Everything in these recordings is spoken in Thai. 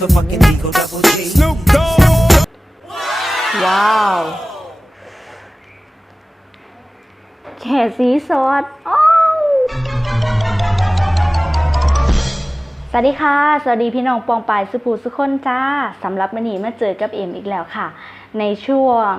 motherfucking Eagle Double G. Snoop Dogg. ว้าวแค่สีสดอ้าวสวัสดีค่ะ สวัสดีพี่น้องปองปายสุภูสุคนจ้าสำหรับวันนี้มาเจอกับเอ็มอีกแล้วค่ะ ในช่วง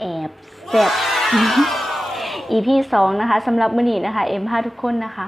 แอบแซ่บ EP สองนะคะสำหรับวันนี้นะคะ เอ็มพาทุกคนนะคะ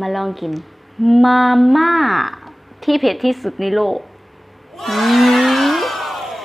มาลองกินมาม่า ที่เผ็ดที่สุดในโลก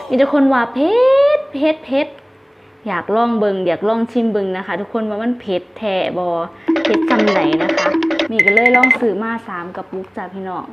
มีแต่คนว่าเผ็ดเผ็ดเผ็ดอยากลองเบิงอยากลองชิมเบิงนะคะ ทุกคนว่ามันเผ็ดแท้บอเผ็ดจำไหนนะคะ มีก็เลยลองซื้อมาสามกระปุกจ้าพี่น้อง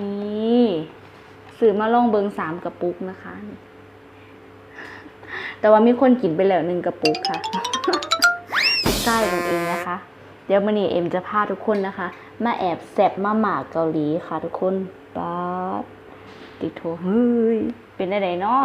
นี่ซื้อมาลองเบิงสามกระปุกนะคะ แต่ว่ามีคนกินไปแล้วหนึ่งกระปุกค่ะใช่กันเองนะคะ เดี๋ยวมันนี้เอ็มจะพาทุกคนนะคะ มาแอบแซบมาหมาเกาหลีค่ะทุกคนป๊าดติดโทเฮ้ย เป็นได้ไดเนาะ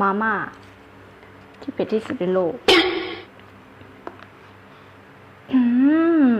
มาม่าที่เป็นที่สุดในโลกอืม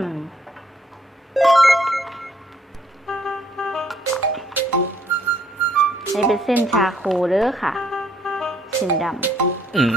นี่เป็นเส้นชาโคเด้อค่ะสีดำ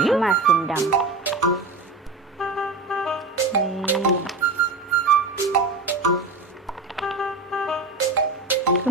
มาม่าสีดำ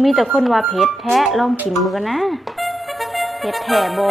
มีแต่คนว่าเผ็ดแท้ลองกินมือกันนะเผ็ดแท้บอ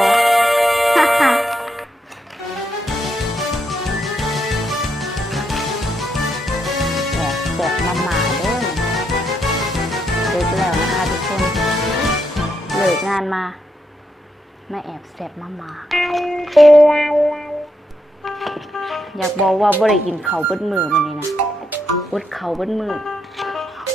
ฮ่าฮ่าแอบแสบมาหมาเด้อเลิกแล้วนะคะทุกคนเลิกงานมามาแอบแสบมาหมาอยากบอกว่าบ่ได้กินเขาเบิ้ลมือมานี่นะอดเขาเบิ้ลมือ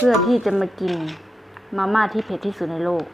พื่อที่จะมากินมาม่าที่เผ็ดที่สุดในโลก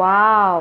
ว้าว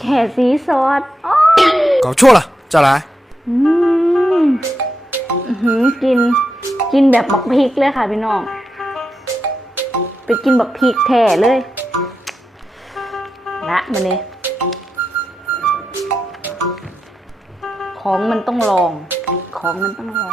แค่สีซอสอ้อ 搞错了，再来。 อืมอื้อหือกิน กินแบบบักพริกเลยค่ะพี่น้อง ไปกินบักพริกแท้เลยนะมันนี่ของมันต้องลอง ของมันต้องลอ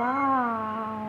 ว้าว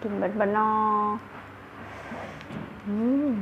กินบัดบานออืม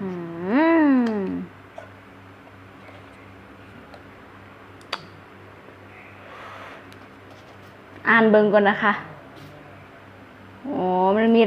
อืมอ่านเบิ่งก่อนนะคะ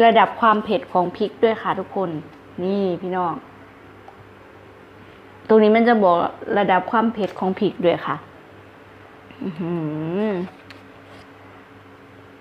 ระดับความเผ็ดของพริกด้วยค่ะทุกคน นี่พี่น้อง ตรงนี้มันจะบอกระดับความเผ็ดของพริกด้วยค่ะ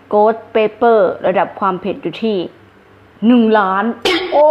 โกดเปเปอร์ ระดับความเผ็ดอยู่ที่หนึ่งล้าน โอ้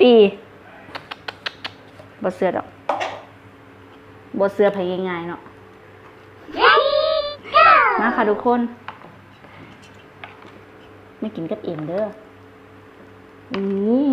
ตีบอเสือดอกบอเสือพยง่ายๆเนาะมาค่ะทุกคน ไม่กินกับเอ็มเด้ออืม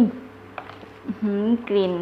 อื้อหือกลิ่น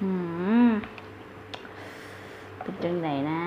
อืมเป็นจังไหนนะ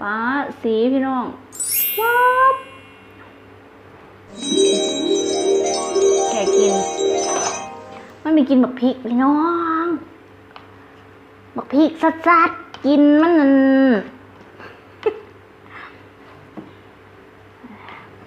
ป้าสีพี่น้องว้าวแค่กิน มันมีกินบักพริกพี่น้องบักพริกสัดๆกินมันนั่น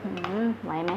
อืมไหวไหม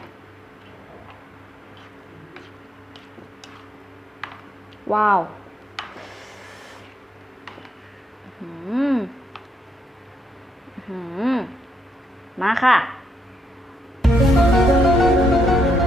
ว้าวมอืมมาค่ะ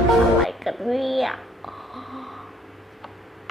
อะไรกันเนี่ย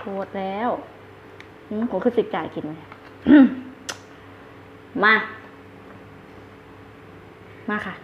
ปวดแล้วผมคือสิกจ่ายกินไหมมา มาค่ะ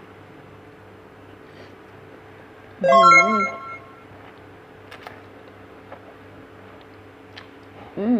อืม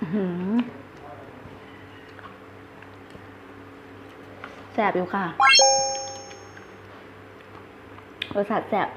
อืมแสบอยู่ค่ะรสชาติแสบ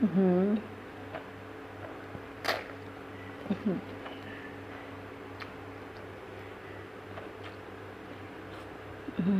อือหืมอื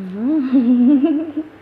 ม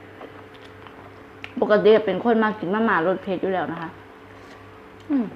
กติเป็นคนมากินมาม่ารสเผ็ดอยู่แล้วนะคะอืม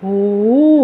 โอ้โห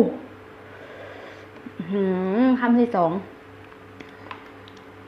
อื้อหือคำที่สอง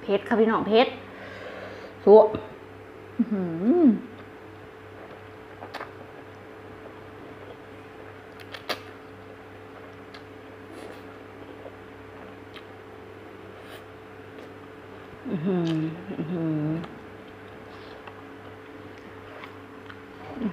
เผ็ดค่ะพี่น้องเผ็ดสัวอื้อหืออื้อหืออื้อหือ อ่า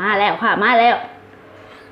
มาแล้วค่ะ มาแล้ว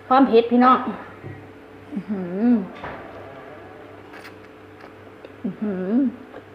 พร้อมเผ็ดพี่น้องอือหือ อือหืออื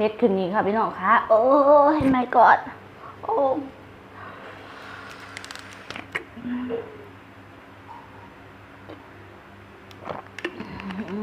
เพชรคืนนี้ค่ะพี่น้องคะโอ้ยไม่กอดโอ้อื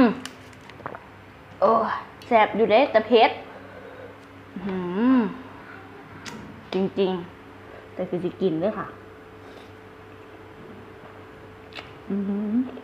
มโอ้แสบอยู่เด้แต่เพชรอื้อหือจริงๆ แต่คือจะกินด้วยค่ะ อือ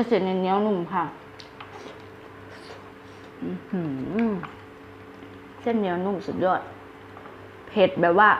จะเสียเนียวๆนุ่มค่ะเส้นเนียวนุ่มสุดยอด เผ็ดแบบว่า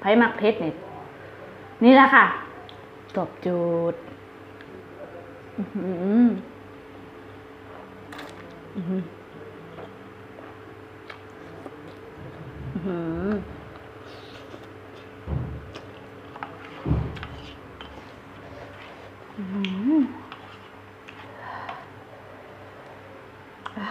ไผ่มักเผ็ดเนี่ยนี่แหละค่ะ ตอบโจทย์อื้อหืออื้อหืออื้อหือ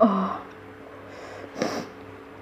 โอ้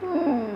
อืม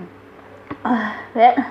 อ่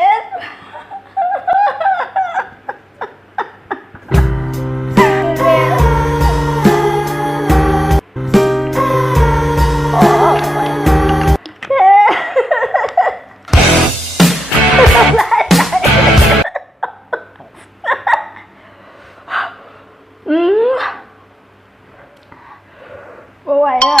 ไม่ไหวอะ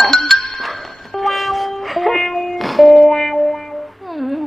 อืม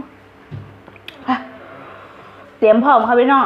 เตรียมพร้อมค่ะพี่น้อง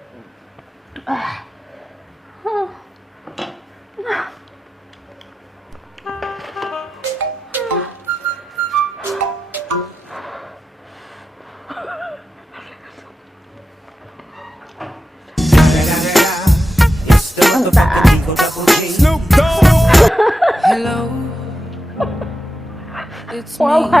หัวพั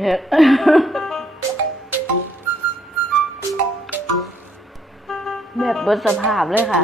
เฮ็ดแบบบดสภาพเลยค่ะ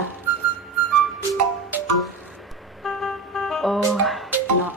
โอ้เนาะ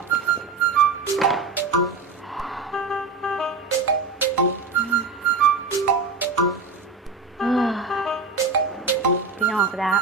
พี่น้องกระดา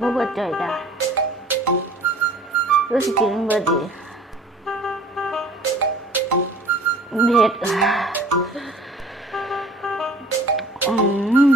บ่เบิดจ่อยจ้ะ รู้สึกกินเบิดดีเผ็ดอะอืม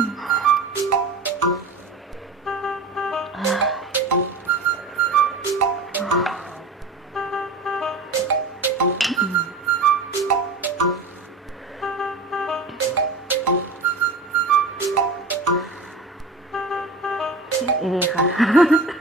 อีดีค่ะ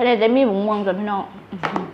เขาได้ได้มีบุ๋งมวงจนพี่น้องอื้อหือ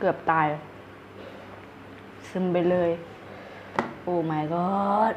เกือบตาย ซึมไปเลย โอ้ my god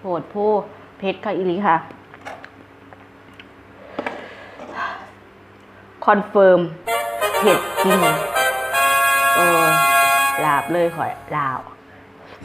โหดผู้เพชรค่ะอีหลีค่ะ คอนเฟิร์มเผ็ดจริงเออลาบเลยข่อยลาว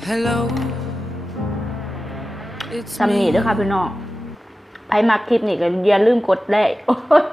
Hello. It's สำนี me. ด้วยค่ะพี่น้องไพ่มักคลิปนี่ก็อย่าลืมกดได้โอ้ย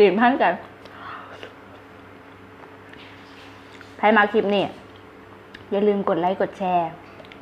ตื่นพันกัน ไพ่มักคลิปนี่อย่าลืมกดไลค์กดแชร์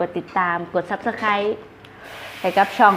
กดติดตามกด subscribe ให้กับช่อง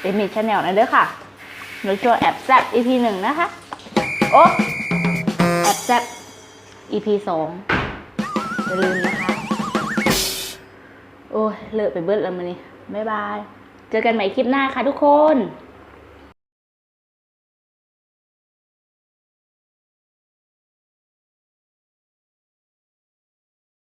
เอมิชแนลนะเด้อค่ะในช่วงแอบแซบ EP หนึ่งนะคะ โอ้แอบแซบ EP สองอย่าลืมนะคะ โอ้ยเลอะไปเบิดแล้วมันนี่บ๊ายบาย เจอกันใหม่คลิปหน้าค่ะทุกคน